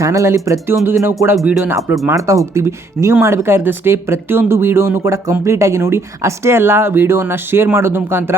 ಚಾನಲಲ್ಲಿ ಪ್ರತಿಯೊಂದು ದಿನವೂ ಕೂಡ ವೀಡಿಯೋನ ಅಪ್ಲೋಡ್ ಮಾಡ್ತಾ ಹೋಗ್ತೀವಿ. ನೀವು ಮಾಡಬೇಕಾಗಿದ್ದಷ್ಟೇ ಪ್ರತಿಯೊಂದು ವೀಡಿಯೋನು ಕೂಡ ಕಂಪ್ಲೀಟಾಗಿ ನೋಡಿ. ಅಷ್ಟೇ ಅಲ್ಲ, ವೀಡಿಯೋನ ಶೇರ್ ಮಾಡೋದ್ರ ಮುಖಾಂತರ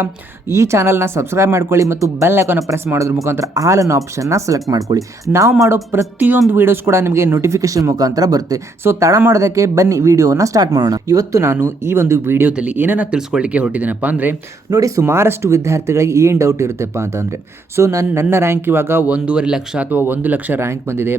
ಈ ಚಾನಲ್ನ ಸಬ್ಸ್ಕ್ರೈಬ್ ಮಾಡ್ಕೊಳ್ಳಿ ಮತ್ತು ಬೆಲ್ ಐಕಾನ ಪ್ರೆಸ್ ಮಾಡೋದ್ರ ಮುಖಾಂತರ ಆಲ್ ಅನ್ನೋ ಆಪ್ಷನ್ನ ಸೆಲೆಕ್ಟ್ ಮಾಡ್ಕೊಳ್ಳಿ. ನಾವು ಮಾಡೋ ಪ್ರತಿಯೊಂದು ವೀಡಿಯೋಸ್ ಕೂಡ ನಿಮಗೆ ನೋಟಿಫಿಕೇಶನ್ ಮುಖಾಂತರ ಬರುತ್ತೆ. ಸೊ ತಡ ಮಾಡೋದಕ್ಕೆ ಬನ್ನಿ, ವಿಡಿಯೋನ ಸ್ಟಾರ್ಟ್ ಮಾಡೋಣ. ಇವತ್ತು ನಾನು ಈ ಒಂದು ವಿಡಿಯೋದಲ್ಲಿ ಏನನ್ನ ತಿಳಿಸ್ಕೊಳ್ಳಿಕ್ಕೆ ಹೊರಟಿದ್ದೀನಪ್ಪ ಅಂದರೆ, ನೋಡಿ ಸುಮಾರಷ್ಟು ವಿದ್ಯಾರ್ಥಿಗಳಿಗೆ ಏನು ಡೌಟ್ ಇರುತ್ತಪ್ಪ ಅಂತಂದರೆ ಸೊ ನನ್ನ ನನ್ನ ರ್ಯಾಂಕ್ ಇವಾಗ ಒಂದೂವರೆ ಲಕ್ಷ ಅಥವಾ ಒಂದು ಲಕ್ಷ ರ್ಯಾಂಕ್ ಬಂದಿದೆ.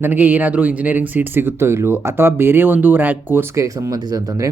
ನನಗೆ ಏನಾದರೂ ಇಂಜಿನಿಯರಿಂಗ್ ಸೀಟ್ ಸಿಗುತ್ತೋ ಇಲ್ಲೋ ಅಥವಾ ಬೇರೆ ಒಂದು ರ್ಯಾಕ್ ಕೋರ್ಸ್ಗೆ ಸಂಬಂಧಿಸಿದಂತಂದರೆ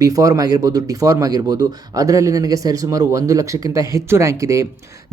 ಬಿ ಫಾರ್ಮ್ ಆಗಿರ್ಬೋದು ಡಿ ಫಾರ್ಮ್ ಆಗಿರ್ಬೋದು, ಅದರಲ್ಲಿ ನನಗೆ ಸರಿಸುಮಾರು ಒಂದು ಲಕ್ಷಕ್ಕಿಂತ ಹೆಚ್ಚು ರ್ಯಾಂಕ್ ಇದೆ.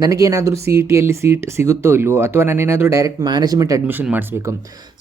ನನಗೇನಾದರೂ ಸಿ ಇ ಟಿಯಲ್ಲಿ ಸೀಟ್ ಸಿಗುತ್ತೋ ಇಲ್ಲವೋ ಅಥವಾ ನಾನೇನಾದರೂ ಡೈರೆಕ್ಟ್ ಮ್ಯಾನೇಜ್ಮೆಂಟ್ ಅಡ್ಮಿಷನ್ ಮಾಡಿಸ್ಬೇಕು.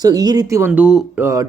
ಸೊ ಈ ರೀತಿ ಒಂದು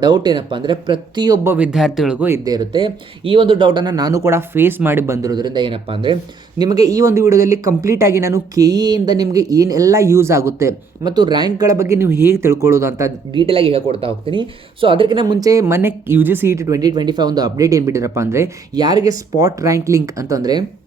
ಡೌಟ್ ಏನಪ್ಪ ಅಂದರೆ ಪ್ರತಿಯೊಬ್ಬ ವಿದ್ಯಾರ್ಥಿಗಳಿಗೂ ಇದ್ದೇ ಇರುತ್ತೆ. ಈ ಒಂದು ಡೌಟನ್ನು ನಾನು ಕೂಡ ಫೇಸ್ ಮಾಡಿ ಬಂದಿರೋದ್ರಿಂದ ಏನಪ್ಪ ಅಂದರೆ, ನಿಮಗೆ ಈ ಒಂದು ವಿಡಿಯೋದಲ್ಲಿ ಕಂಪ್ಲೀಟಾಗಿ ನಾನು ಕೆ ಇಯಿಂದ ನಿಮಗೆ ಏನೆಲ್ಲ ಯೂಸ್ ಆಗುತ್ತೆ, ಮತ್ತು ರ್ಯಾಂಕ್ಗಳ ಬಗ್ಗೆ ನೀವು ಹೇಗೆ ತಿಳ್ಕೊಳ್ಳೋದು ಅಂತ ಡೀಟೇಲಾಗಿ ಹೇಳ್ಕೊಡ್ತಾ ಹೋಗ್ತೀನಿ. ಸೊ ಅದಕ್ಕಿಂತ ಮುಂಚೆ ಮೊನ್ನೆ U G C E T twenty twenty five ಒಂದು ಅಪ್ಡೇಟ್ ಏನು ಬಿಟ್ಟಿರಪ್ಪ ಅಂದರೆ, ಯಾರಿಗೆ ಸ್ಪಾಟ್ ರ್ಯಾಂಕ್ ಲಿಂಕ್ ಅಂತಂದರೆ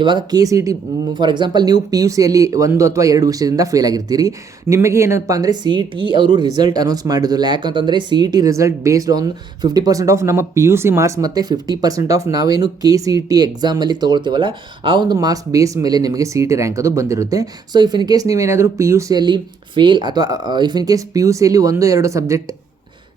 ಇವಾಗ K C T for example ನೀವು ಪಿ ಯು ಸಿಯಲ್ಲಿ ಒಂದು ಅಥವಾ ಎರಡು ವಿಷಯದಿಂದ ಫೇಲ್ ಆಗಿರ್ತೀರಿ. ನಿಮಗೆ ಏನಪ್ಪ ಅಂದರೆ ಸಿ ಟಿ ಅವರು ರಿಸಲ್ಟ್ ಅನೌನ್ಸ್ ಮಾಡಿದ್ರಲ್ಲ, ಯಾಕಂತಂದರೆ C T result based on fifty percent of ನಮ್ಮ ಪಿ ಯು ಸಿ ಮಾರ್ಕ್ಸ್ ಮತ್ತು ಫಿಫ್ಟಿ ಪರ್ಸೆಂಟ್ ಆಫ್ ನಾವೇನು ಕೆ ಸಿ ಟಿ ಎಕ್ಸಾಮಲ್ಲಿ ತೊಗೊಳ್ತೀವಲ್ಲ, ಆ ಒಂದು ಮಾರ್ಕ್ಸ್ ಬೇಸ್ ಮೇಲೆ ನಿಮಗೆ ಸಿ ಟಿ ರ್ಯಾಂಕ್ ಅದು ಬಂದಿರುತ್ತೆ. ಸೊ ಇಫ್ ಇನ್ ಕೇಸ್ ನೀವೇನಾದರೂ ಪಿ ಯು ಸಿಯಲ್ಲಿ ಫೇಲ್ ಅಥವಾ if in case P U ಸಿಯಲ್ಲಿ ಒಂದು, ಎರಡು ಸಬ್ಜೆಕ್ಟ್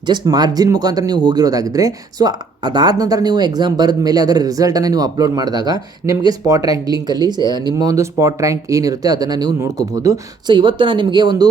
ಜಸ್ಟ್ ಮಾರ್ಜಿನ್ ಮುಖಾಂತರ ನೀವು ಹೋಗಿರೋದಾಗಿದ್ದರೆ ಸೊ ಅದಾದ ನಂತರ ನೀವು ಎಕ್ಸಾಮ್ ಬರೆದ ಮೇಲೆ ಅದರ ರಿಸಲ್ಟನ್ನು ನೀವು ಅಪ್ಲೋಡ್ ಮಾಡಿದಾಗ ನಿಮಗೆ ಸ್ಪಾಟ್ ರ್ಯಾಂಕ್ ಲಿಂಕಲ್ಲಿ ನಿಮ್ಮ ಒಂದು ಸ್ಪಾಟ್ ರ್ಯಾಂಕ್ ಏನಿರುತ್ತೆ ಅದನ್ನು ನೀವು ನೋಡ್ಕೋಬಹುದು. ಸೊ ಇವತ್ತು ನಾನು ನಿಮಗೆ ಒಂದು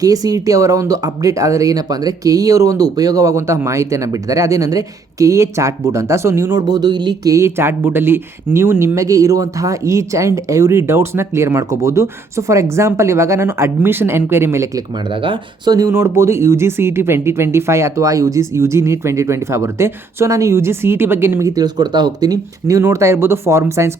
ಕೆ ಸಿ ಇ ಟಿ ಅವರ ಒಂದು ಅಪ್ಡೇಟ್ ಆದರೆ ಏನಪ್ಪ ಅಂದರೆ ಕೆ ಇ ಅವರು ಒಂದು ಉಪಯೋಗವಾಗುವಂತಹ ಮಾಹಿತಿಯನ್ನು ಬಿಟ್ಟಿದ್ದಾರೆ. ಅದೇನೆಂದರೆ ಕೆ ಎ ಚಾಟ್ ಬುಡ್ ಅಂತ. ಸೊ ನೀವು ನೋಡ್ಬೋದು ಇಲ್ಲಿ ಕೆ ಎ ಚಾಟ್ ಬುಡಲ್ಲಿ ನೀವು ನಿಮಗೆ ಇರುವಂತಹ ಈಚ್ ಆ್ಯಂಡ್ ಎವ್ರಿ ಡೌಟ್ಸ್ನ ಕ್ಲಿಯರ್ ಮಾಡ್ಕೋಬೋದು. ಸೊ ಫಾರ್ ಎಕ್ಸಾಂಪಲ್ ಇವಾಗ ನಾನು ಅಡ್ಮಿಷನ್ ಎನ್ಕ್ವೈರಿ ಮೇಲೆ ಕ್ಲಿಕ್ ಮಾಡಿದಾಗ ಸೊ ನೀವು ನೋಡ್ಬೋದು U G C E T twenty twenty five ಅಥವಾ U G U G NEET twenty twenty five ಬರುತ್ತೆ. ಸೊ ನಾನು U G C E T ಬಗ್ಗೆ ನಿಮಗೆ ತಿಳಿಸ್ಕೊಡ್ತಾ ಹೋಗ್ತೀನಿ. ನೀವು ನೋಡ್ತಾ ಇರ್ಬೋದು ಫಾರ್ಮ್ ಸೈನ್ಸ್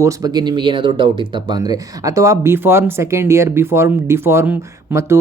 ಕೋರ್ಸ್ ಬಗ್ಗೆ ನಿಮಗೆ ಏನಾದರೂ ಡೌಟ್ ಇತ್ತಪ್ಪ ಅಂದರೆ, ಅಥವಾ B pharm second year B pharm D pharm ಮತ್ತು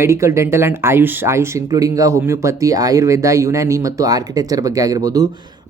medical, dental and AYUSH AYUSH including homeopathy Ayurveda, Unani ಮತ್ತು ಆರ್ಕಿಟೆಕ್ಚರ್ ಬಗ್ಗೆ ಆಗಿರ್ಬೋದು.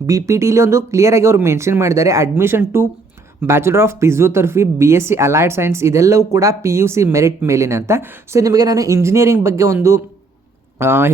ಬಿ ಪಿ ಟಿಲಿ ಒಂದು ಕ್ಲಿಯರಾಗಿ ಅವರು ಮೆನ್ಷನ್ ಮಾಡಿದ್ದಾರೆ. Admission to bachelor of physiotherapy B S C allied science ಇದೆಲ್ಲವೂ ಕೂಡ ಪಿ ಯು ಸಿ ಮೆರಿಟ್ ಮೇಲಿನ ಅಂತ. ಸೊ ನಿಮಗೆ ನಾನು ಇಂಜಿನಿಯರಿಂಗ್ ಬಗ್ಗೆ ಒಂದು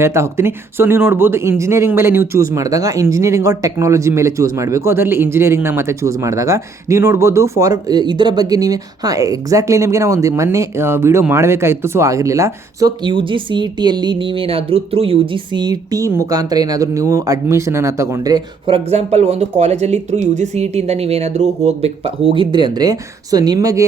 ಹೇಳ್ತಾ ಹೋಗ್ತೀನಿ. ಸೊ ನೀವು ನೋಡ್ಬೋದು ಇಂಜಿನಿಯರಿಂಗ್ ಮೇಲೆ ನೀವು ಚೂಸ್ ಮಾಡಿದಾಗ ಇಂಜಿನಿಯರಿಂಗ್ ಆರ್ ಟೆಕ್ನಾಲಜಿ ಮೇಲೆ ಚೂಸ್ ಮಾಡಬೇಕು. ಅದರಲ್ಲಿ ಇಂಜಿನಿಯರಿಂಗ್ನ ಮತ್ತೆ ಚೂಸ್ ಮಾಡಿದಾಗ, ನೀವು ನೋಡ್ಬೋದು ಫಾರ್ ಇದರ ಬಗ್ಗೆ ನೀವು, ಹಾಂ ಎಕ್ಸಾಕ್ಟ್ಲಿ ನಿಮಗೆ ನಾವು ಒಂದು ಮೊನ್ನೆ ವಿಡಿಯೋ ಮಾಡಬೇಕಾಗಿತ್ತು ಸೊ ಆಗಿರಲಿಲ್ಲ. So U G C E ಟಿಯಲ್ಲಿ ನೀವೇನಾದರೂ through U G C E T ಮುಖಾಂತರ ಏನಾದರೂ ನೀವು ಅಡ್ಮಿಷನನ್ನು ತಗೊಂಡ್ರೆ ಫಾರ್ ಎಕ್ಸಾಂಪಲ್ ಒಂದು ಕಾಲೇಜಲ್ಲಿ through U G C E ಟಿಯಿಂದ ನೀವೇನಾದರೂ ಹೋಗ್ಬೇಕು ಹೋಗಿದ್ರಿ ಅಂದರೆ ಸೊ ನಿಮಗೆ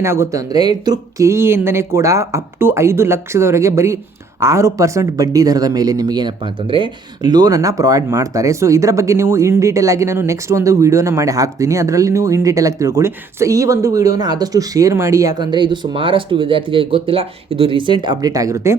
ಏನಾಗುತ್ತೆ ಅಂದರೆ ಥ್ರೂ ಕೆ ಇಂದನೇ ಕೂಡ ಅಪ್ ಟು ಐದು ಲಕ್ಷದವರೆಗೆ ಬರೀ ಆರು ಪರ್ಸೆಂಟ್ ಬಡ್ಡಿ ದರದ ಮೇಲೆ ನಿಮಗೇನಪ್ಪ ಅಂತಂದರೆ ಲೋನನ್ನು ಪ್ರೊವೈಡ್ ಮಾಡ್ತಾರೆ. ಸೊ ಇದರ ಬಗ್ಗೆ ನೀವು ಇನ್ ಡೀಟೇಲ್ ಆಗಿ ನಾನು ನೆಕ್ಸ್ಟ್ ಒಂದು ವೀಡಿಯೋನ ಮಾಡಿ ಹಾಕ್ತೀನಿ. ಅದರಲ್ಲಿ ನೀವು ಇನ್ ಡೀಟೇಲ್ ಆಗಿ ತಿಳ್ಕೊಳ್ಳಿ. ಸೊ ಈ ಒಂದು ವೀಡಿಯೋನ ಆದಷ್ಟು ಶೇರ್ ಮಾಡಿ. ಯಾಕಂದರೆ ಇದು ಸುಮಾರಷ್ಟು ವಿದ್ಯಾರ್ಥಿಗಳಿಗೆ ಗೊತ್ತಿಲ್ಲ. ಇದು ರೀಸೆಂಟ್ ಅಪ್ಡೇಟ್ ಆಗಿರುತ್ತೆ.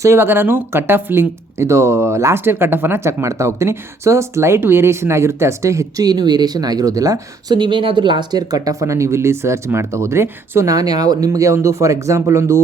ಸೊ ಇವಾಗ ನಾನು ಕಟ್ ಆಫ್ ಲಿಂಕ್ ಇದು ಲಾಸ್ಟ್ ಇಯರ್ ಕಟ್ ಆಫನ್ನು ಚೆಕ್ ಮಾಡ್ತಾ ಹೋಗ್ತೀನಿ. ಸೊ ಸ್ಲೈಟ್ ವೇರಿಯೇಷನ್ ಆಗಿರುತ್ತೆ. ಅಷ್ಟೇ ಹೆಚ್ಚು ಏನು ವೇರಿಯೇಷನ್ ಆಗಿರೋದಿಲ್ಲ. ಸೊ ನೀವೇನಾದರೂ ಲಾಸ್ಟ್ ಇಯರ್ ಕಟ್ ಆಫನ್ನು ನೀವು ಇಲ್ಲಿ ಸರ್ಚ್ ಮಾಡ್ತಾ ಹೋದರೆ ಸೊ ನಾನು ಯಾವ, ನಿಮಗೆ ಒಂದು ಫಾರ್ ಎಕ್ಸಾಂಪಲ್ ಒಂದು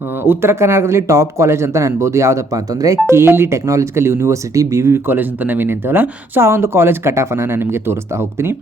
ಉತ್ತರ ಕರ್ನಾಟಕದಲ್ಲಿ ಟಾಪ್ ಕಾಲೇಜ್ ಅಂತ ಅನ್ಬೋದು. ಯಾವುದಪ್ಪ ಅಂತಂದರೆ K L technological university B V college ಅಂತ ನಾವೇನು ಅಂತೀವಲ್ಲ? ಸೊ, ಆ ಒಂದು ಕಾಲೇಜ್ ಕಟ್ ಆಫನ್ನು ನಾನು ನಿಮಗೆ ತೋರಿಸ್ತಾ ಹೋಗ್ತೀನಿ.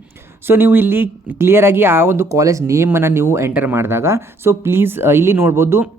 ಸೊ, ನೀವು ಇಲ್ಲಿ ಕ್ಲಿಯರಾಗಿ ಆ ಒಂದು ಕಾಲೇಜ್ ನೇಮನ್ನು ನೀವು ಎಂಟರ್ ಮಾಡಿದಾಗ, ಸೊ ಪ್ಲೀಸ್ ಇಲ್ಲಿ ನೋಡ್ಬೋದು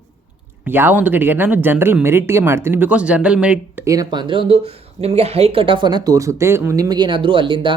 ಯಾವ ಒಂದು ಕಡೆಗೆ ನಾನು ಜನರಲ್ ಮೆರಿಟ್ಗೆ ಮಾಡ್ತೀನಿ. ಬಿಕಾಸ್ ಜನರಲ್ ಮೆರಿಟ್ ಏನಪ್ಪ ಅಂದರೆ ಒಂದು ನಿಮಗೆ ಹೈ ಕಟ್ ಆಫನ್ನು ತೋರಿಸುತ್ತೆ. ನಿಮಗೇನಾದರೂ ಅಲ್ಲಿಂದ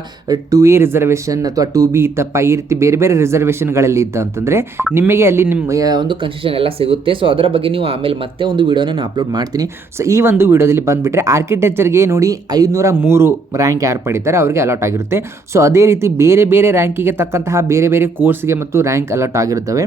ಟು ಎ ರಿಸರ್ವೇಷನ್ ಅಥವಾ ಟು ಬಿ ಇತ್ತಪ್ಪ, ಈ ರೀತಿ ಬೇರೆ ಬೇರೆ ರಿಸರ್ವೇಷನ್ಗಳಲ್ಲಿ ಅಂತಂದರೆ ನಿಮಗೆ ಅಲ್ಲಿ ನಿಮ್ಮ ಒಂದು ಕನ್ಸೆಷನ್ ಎಲ್ಲ ಸಿಗುತ್ತೆ. ಸೊ ಅದರ ಬಗ್ಗೆ ನೀವು ಆಮೇಲೆ ಮತ್ತೆ ಒಂದು ವೀಡಿಯೋನ ನಾನು ಅಪ್ಲೋಡ್ ಮಾಡ್ತೀನಿ. ಸೊ ಈ ಒಂದು ವೀಡಿಯೋದಲ್ಲಿ ಬಂದುಬಿಟ್ರೆ ಆರ್ಕಿಟೆಕ್ಚರ್ಗೆ ನೋಡಿ ಐದುನೂರ ಮೂರು ರ್ಯಾಂಕ್ ಯಾರು ಪಡಿತಾರೆ, ಅವರಿಗೆ ಅಲಾಟ್ ಆಗಿರುತ್ತೆ. ಸೊ ಅದೇ ರೀತಿ ಬೇರೆ ಬೇರೆ ರ್ಯಾಂಕಿಗೆ ತಕ್ಕಂತಹ ಬೇರೆ ಬೇರೆ ಕೋರ್ಸ್ಗೆ ಮತ್ತು ರ್ಯಾಂಕ್ ಅಲಾಟ್ ಆಗಿರುತ್ತವೆ.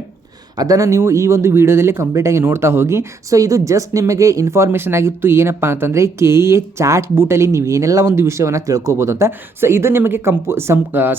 ಅದನ್ನು ನೀವು ಈ ಒಂದು ವಿಡಿಯೋದಲ್ಲಿ ಕಂಪ್ಲೀಟಾಗಿ ನೋಡ್ತಾ ಹೋಗಿ. ಸೊ ಇದು ಜಸ್ಟ್ ನಿಮಗೆ ಇನ್ಫಾರ್ಮೇಷನ್ ಆಗಿತ್ತು ಏನಪ್ಪ ಅಂತಂದರೆ ಕೆ ಇ ಎ ಚಾಟ್ ಬೂಟಲ್ಲಿ ನೀವು ಏನೆಲ್ಲ ಒಂದು ವಿಷಯವನ್ನು ತಿಳ್ಕೊಬೋದು ಅಂತ. ಸೊ ಇದು ನಿಮಗೆ ಕಂಪು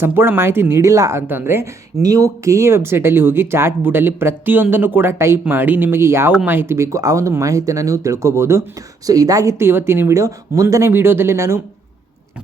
ಸಂಪೂರ್ಣ ಮಾಹಿತಿ ನೀಡಿಲ್ಲ ಅಂತಂದರೆ ನೀವು ಕೆ ಎ ವೆಬ್ಸೈಟಲ್ಲಿ ಹೋಗಿ ಚಾಟ್ ಬೂಟಲ್ಲಿ ಪ್ರತಿಯೊಂದನ್ನು ಕೂಡ ಟೈಪ್ ಮಾಡಿ ನಿಮಗೆ ಯಾವ ಮಾಹಿತಿ ಬೇಕು ಆ ಒಂದು ಮಾಹಿತಿಯನ್ನು ನೀವು ತಿಳ್ಕೊಬೋದು. ಸೊ ಇದಾಗಿತ್ತು ಇವತ್ತಿನ ವಿಡಿಯೋ. ಮುಂದಿನ ವಿಡಿಯೋದಲ್ಲಿ ನಾನು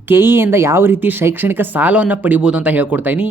ಕೆ ಇಯಿಂದ ಯಾವ ರೀತಿ ಶೈಕ್ಷಣಿಕ ಸಾಲವನ್ನು ಪಡಿಬೋದು ಅಂತ ಹೇಳ್ಕೊಡ್ತಾ ಇದ್ದೀನಿ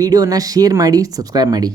ವಿಡಿಯೋನ ಶೇರ್ ಮಾಡಿ ಸಬ್ಸ್ಕ್ರೈಬ್ ಮಾಡಿ.